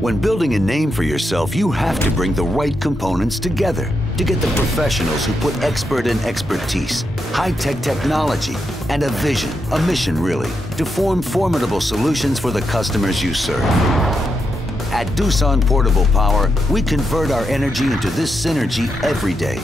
When building a name for yourself, you have to bring the right components together to get the professionals who put expert in expertise, high-tech technology, and a vision, a mission really, to form formidable solutions for the customers you serve. At Doosan Portable Power, we convert our energy into this synergy every day.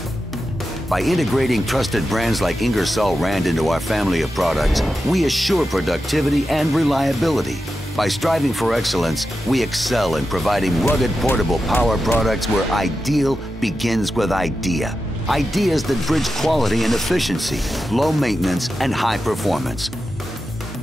By integrating trusted brands like Ingersoll Rand into our family of products, we assure productivity and reliability by striving for excellence, we excel in providing rugged portable power products where ideal begins with idea. Ideas that bridge quality and efficiency, low maintenance, and high performance.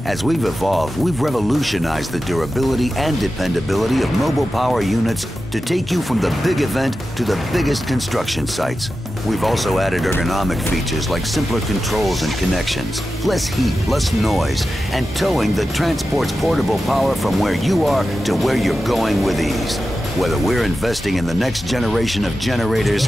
As we've evolved, we've revolutionized the durability and dependability of mobile power units to take you from the big event to the biggest construction sites. We've also added ergonomic features like simpler controls and connections, less heat, less noise, and towing that transports portable power from where you are to where you're going with ease. Whether we're investing in the next generation of generators,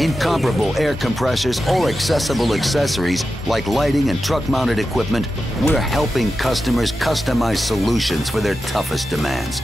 incomparable air compressors, or accessible accessories like lighting and truck-mounted equipment, we're helping customers customize solutions for their toughest demands.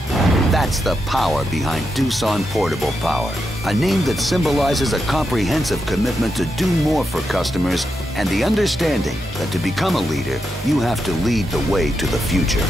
That's the power behind Doosan Portable Power, a name that symbolizes a comprehensive commitment to do more for customers and the understanding that to become a leader, you have to lead the way to the future.